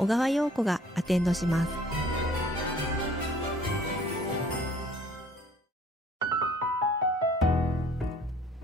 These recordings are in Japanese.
小川陽子がアテンドします。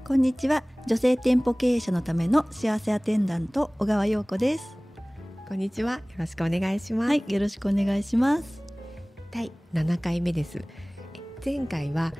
こんにちは。女性店舗経営者のための幸せアテンダント小川陽子です。こんにちは。よろしくお願いします、はいよろしくお願いします。第7回目です。前回は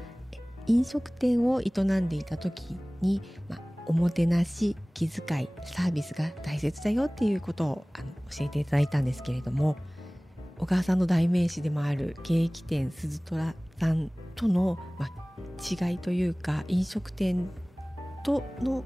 飲食店を営んでいた時に、まあ、おもてなし気遣いサービスが大切だよっていうことをあの教えていただいたんですけれども小川さんの代名詞でもあるケーキ店鈴虎さんとの、ま、違いというか飲食店との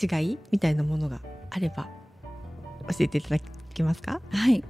違いみたいなものがあれば教えていただけますか？はい。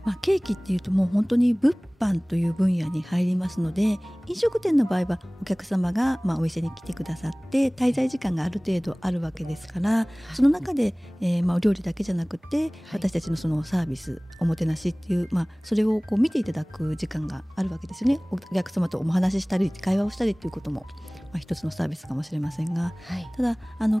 まあ、ケーキっていうともう本当に物販という分野に入りますので飲食店の場合はお客様がまあお店に来てくださって滞在時間がある程度あるわけですからその中で、えー、まあお料理だけじゃなくて私たちのそのサービスおもてなしっていう、まあ、それをこう見ていただく時間があるわけですよね。お客様とお話ししたり会話をしたりっていうことも、まあ、一つのサービスかもしれませんが、はい、ただあの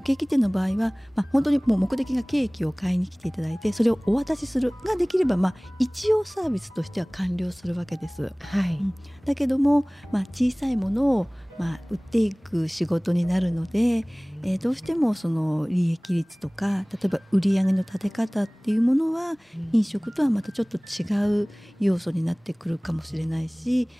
ケーキ店の場合は、まあ、本当にもう目的がケーキを買いに来ていただいてそれをお渡しするができれば、まあ、一応サービスとしては完了するわけです。はい。うん、だけども、まあ、小さいものを、まあ、売っていく仕事になるので、えー、どうしてもその利益率とか例えば売上の立て方っていうものは、飲食とはまたちょっと違う要素になってくるかもしれないし、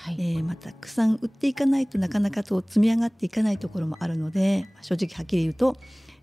はい、えー、またたくさん売っていかないとなかなかと積み上がっていかないところもあるので正直はっきり言うと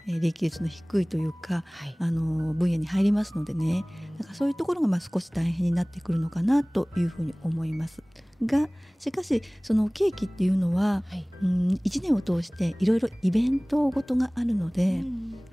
え利益率の低いというか、はい、あの分野に入りますのでね、だからそういうところがまあ少し大変になってくるのかなというふうに思います。がしかしそのケーキっていうのは、はい、うん1年を通していろいろイベントごとがあるので、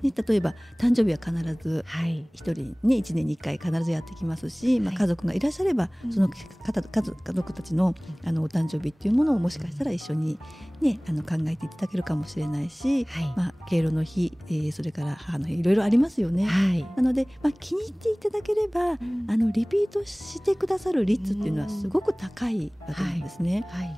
ね、例えば誕生日は必ず1人、ね、1年に1回必ずやってきますし、まあ、家族がいらっしゃれば、その家族たちのあのお誕生日っていうものをもしかしたら一緒に、ね、あの考えていただけるかもしれないし、まあ、敬老の日、えー、それから母の日いろいろありますよね。なので、まあ、気に入っていただければ、あのリピートしてくださる率っていうのはすごく高いわけなんですね。はい。はい、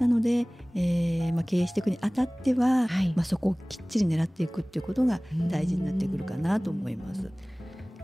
なので、えーまあ、経営していくにあたっては、はい、まあ、そこをきっちり狙っていくっていうことが大事になってくるかなと思います。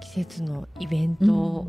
季節のイベント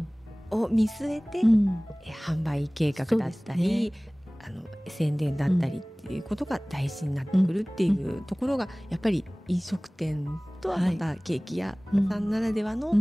を見据えて、うん、販売計画だったり、ね、あの宣伝だったりっていうことが大事になってくるっていうところが、やっぱり飲食店とはまたケーキ屋さんならではの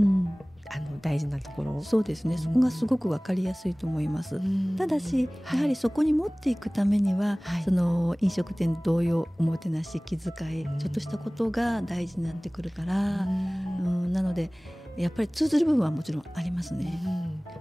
あの大事なところ。そうですね、そこがすごく分かりやすいと思います。ただし、やはりそこに持っていくためには、はい、その飲食店同様おもてなし気遣い、ちょっとしたことが大事になってくるから、うん。なのでやっぱり通ずる部分はもちろんありますね。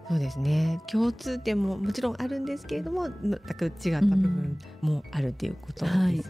そうですね共通点ももちろんあるんですけれども全く違った部分もあるっていうことですね。は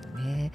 い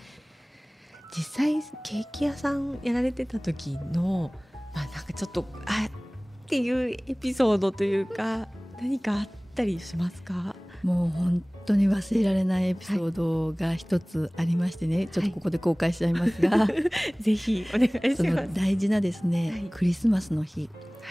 実際ケーキ屋さんやられてた時のまあなんかちょっとあっていうエピソードというか何かあったりしますか？もう本当に忘れられないエピソードが一つありましてね、はい、ちょっとここで公開しちゃいますが、はい、ぜひお願いします。その大事なですね、はい、クリスマスの日、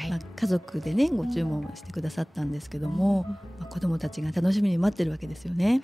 まあ、家族でねご注文してくださったんですけども、うん、まあ、子どもたちが楽しみに待ってるわけですよね。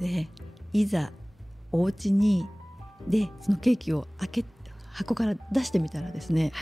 でいざお家にでそのケーキを開け箱から出してみたらですね、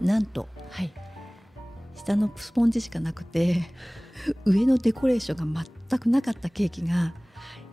なんとはい、下のスポンジしかなくて 上のデコレーションが全くなかったケーキが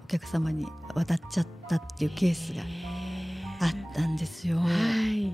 お客様に渡っちゃったっていうケースがあったんですよ。はい、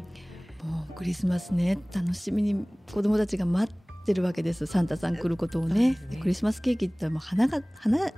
もうクリスマスね楽しみに子どもたちが待ってるわけです。サンタさん来ることをね、ね、クリスマスケーキって言ったらもう花が花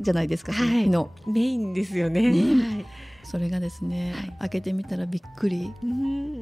じゃないですか、はい、のメインですよね。ね。はい。それがですね、はい、開けてみたらびっくり。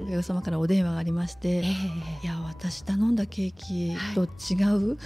お客様からお電話がありまして、えー、いや私頼んだケーキと違う、はい、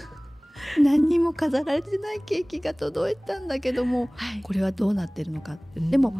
何にも飾られてないケーキが届いたんだけども、はい、これはどうなってるのか。って、でも、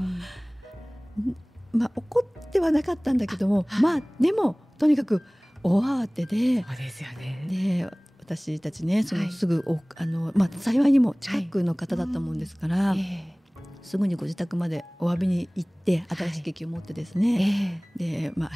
まあ、怒ってはなかったんだけどもまあでもとにかく大慌てでそうですよね。で私たちねそはい。のすぐお、あのまあ、幸いにも近くの方だったもんですから、えすぐにご自宅までお詫びに行って新しいケーキを持ってですえね、え。でまあ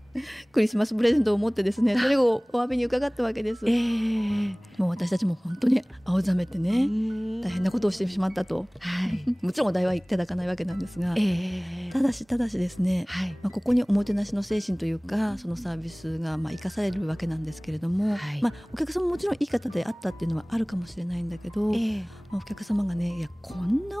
クリスマスプレゼントを持ってですね それをお詫びに伺ったわけです。ええ。もう私たちも本当に青ざめてね、うん。大変なことをしてしまったと。はい。もちろんお代はいただかないわけなんですがええ。ただしただしですねはい。まあ、ここにおもてなしの精神というかそのサービスがまあ生かされるわけなんですけれども、はい。まあ、お客様ももちろんいい方であったっていうのはあるかもしれないんだけど、ええ。まあ、お客様がねいやこんな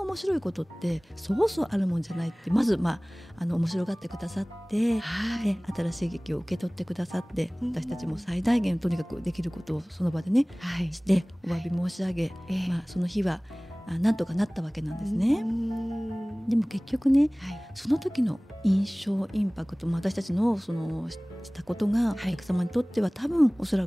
面白いことってそうそうあるもんじゃないってまず、まあ、あの面白がってくださって。はい。で新しい劇を受け取ってくださってうん。私たちも最大限とにかくできることをその場でねはい。してお詫び申し上げ、ええ。まあ、その日はあなんとかなったわけなんですね。うん。でも結局ねはい。その時の印象インパクト、まあ、私たちのそのししたことがおはい。客様にとっては多分おそら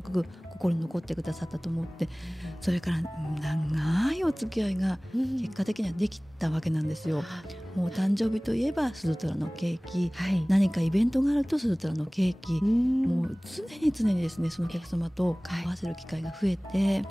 く心に残ってくださったと思ってそれから長いお付き合いがうん。結果的にはできたわけなんですよ。もうお誕生日といえば鈴虎のケーキ。はい。何かイベントがあると鈴虎のケーキ。うん。もう常に常にですねそのお客様と顔合わせる機会が増えて、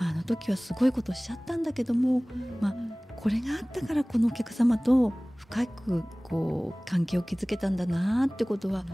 あの時はすごいことしちゃったんだけどもまあこれがあったからこのお客様と深くこう関係を築けたんだなってことは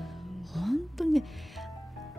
本当にね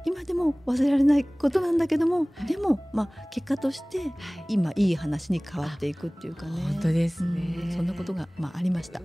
今でも忘れられないことなんだけども、はい。でも、まあ、結果としてはい。今いい話に変わっていくっていうかね。本当ですね。うんそんなことが、まあ、ありました。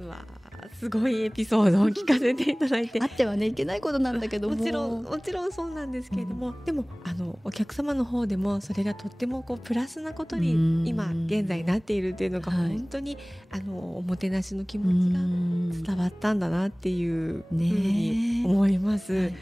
すごいエピソードを聞かせていただいて。あってはねいけないことなんだけども。もちろんもちろんそうなんですけれども、でもあのお客様の方でもそれがとってもこうプラスなことうん。に今現在なっているっていうのがはい。本当に、あのおもてなしの気う持ちがん。伝わったんだなっていうふうねにえ。思います。はい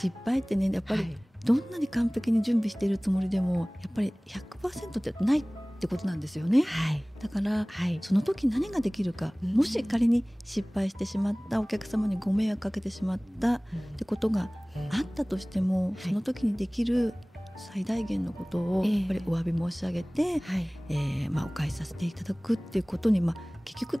失敗ってねやっぱりはい。どんなに完璧に準備しているつもりでもやっぱり100%ってないってことなんですよね。はい。だからはい。その時何ができるか、うん。もし仮に失敗してしまったお客様にご迷惑かけてしまったってことがあったとしても、い。その時にできる最大限のことをええ。やっぱりお詫び申し上げて、はい。えーまあ、お返しさせていただくっていうことに、まあ、結局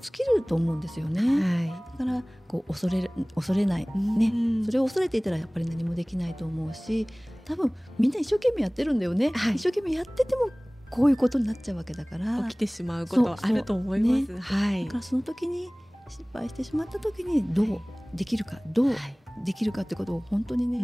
尽きると思うんですよね。はだからこう恐れる恐れない、いねうん。それを恐れていたらやっぱり何もできないと思うし多分みんな一生懸命やってるんだよね、はい。一生懸命やっててもこういうことになっちゃうわけだから。起きてしまうことはあると思います。そうはい。だからその時に失敗してしまった時にどうできるかどうはいできるかってことを本当にね、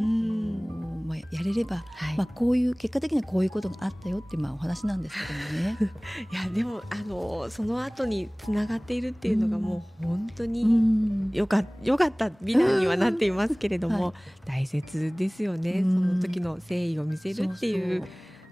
まあ、やれれば、はい。まあ、こういう結果的にはこういうことがあったよっていうまあお話なんですけどもね。いやでもあのその後につながっているっていうのがうん。もう本当うにん。よかよかった美談にはなっていますけれども、うん。は大切ですよね、うん。その時の誠意を見せるっていうそう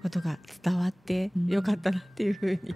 ことが伝わってうんよかったなっていうふうに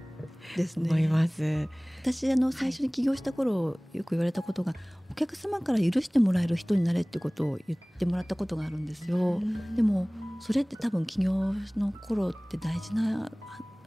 ですね思います。私あの最初に起業した頃よく言われたことがお客様から許してもらえる人になれってことを言ってもらったことがあるんですよ。でもそれって多分起業の頃って大事な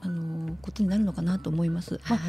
ああのことになるのかなと思います。まあ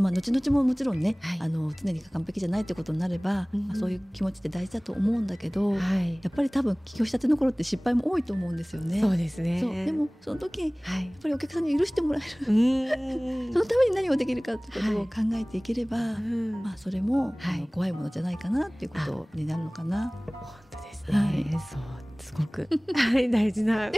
まあ、後々ももちろんね、はいあの常に完璧じゃないってことになれば、うんまあ、そういう気持ちって大事だと思うんだけど、やはい、っぱり多分起業したての頃って失敗も多いと思うんですよね。そうですね。でもその時やっはい、ぱりお客さんに許してもらえる そのために何をできるかってことをはい考えていければ、うんまあ、それも、怖いものじゃないかなっていうことになるのかな。本当ですね、はい。そうすごく。はい大事な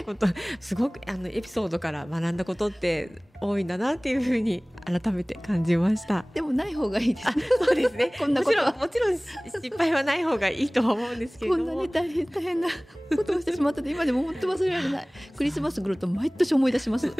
こと。すごくあのエピソードから学んだことって多いんだなっていうふうに改めて感じました。でもない方がいいです。あ。そうですね。こんなこと。はもちろんもちろんし失敗はない方がいいとは思うんですけれど。もこんなに大変大変なことをしてしまったので今でも本当忘れられない。クリスマス来ると毎年思い出します。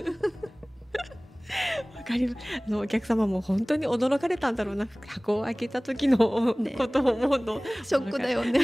わかります。あのお客様も本当に驚かれたんだろうな。箱を開けた時のね。ことを思うと、ショックだよね。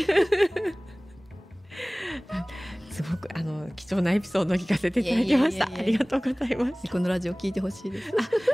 すごくあの貴重なエピソードを聞かせていただきましたありがとうございますこのラジオ聞いてほしいです。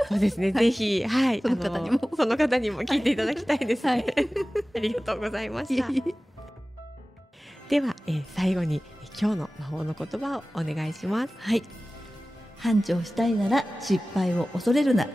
そうですね、ぜひ、はい、その方にもその方にも聞いていただきたいですね。はい ありがとうございました。では、えー最後にえー今日の魔法の言葉をお願いします。はい。繁盛したいなら失敗を恐れるな。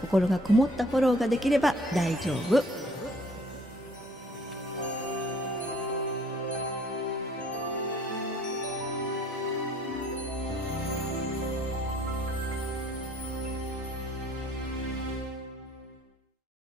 心がこもったフォローができれば大丈夫。